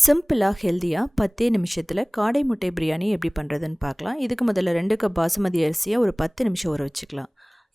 சிம்பிளாக ஹெல்த்தியாக பத்தே நிமிஷத்தில் காடை முட்டை பிரியாணி எப்படி பண்ணுறதுன்னு பார்க்கலாம். இதுக்கு முதல்ல ரெண்டு கப் பாசுமதி அரிசியை ஒரு பத்து நிமிஷம் ஊற வச்சுக்கலாம்.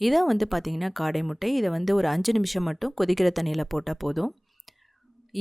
இதான் வந்து பார்த்திங்கன்னா காடை முட்டை இதை வந்து ஒரு அஞ்சு நிமிஷம் மட்டும் கொதிக்கிற தண்ணியில் போட்டால் போதும்.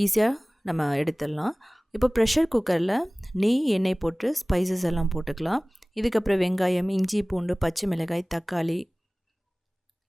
ஈஸியாக நம்ம எடுத்துடலாம். இப்போ ப்ரெஷர் குக்கரில் நெய் எண்ணெய் போட்டு ஸ்பைசஸ் எல்லாம் போட்டுக்கலாம். இதுக்கப்புறம் வெங்காயம் இஞ்சி பூண்டு பச்சை மிளகாய் தக்காளி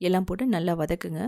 எல்லாம் போட்டு நல்லா வதக்குங்க.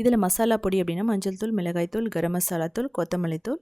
இதில் மசாலா பொடி அப்படின்னா மஞ்சள் தூள் மிளகாய்த்தூள் கரம் மசாலா தூள் கொத்தமல்லி தூள்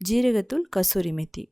ஜீரகத்தூள் கசூரி மெத்தி.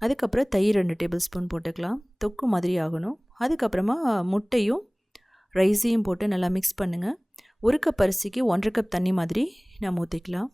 அதுக்கப்புறம் தயிர் ரெண்டு டேபிள் ஸ்பூன் போட்டுக்கலாம். தொக்கு மாதிரி ஆகணும். அதுக்கப்புறமா முட்டையும் ரைஸையும் போட்டு நல்லா மிக்ஸ் பண்ணுங்கள் ஒரு கப் அரிசிக்கு ஒன்றரை கப் தண்ணி மாதிரி நம்ம ஊற்றிக்கலாம்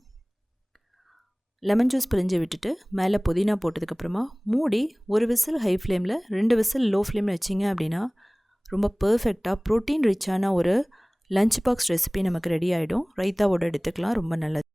லெமன் ஜூஸ் பிழிஞ்சு விட்டுட்டு மேலே புதினா போட்டதுக்கப்புறமா மூடி ஒரு விசில் ஹை ஃப்ளேமில் ரெண்டு விசில் லோ ஃப்ளேமில் வச்சிங்க அப்படின்னா ரொம்ப பர்ஃபெக்டாக ப்ரோட்டீன் ரிச்சான ஒரு லஞ்ச் பாக்ஸ் ரெசிபி நமக்கு ரெடி ஆகிடும் ரைத்தாவோடு எடுத்துக்கலாம் ரொம்ப நல்லது.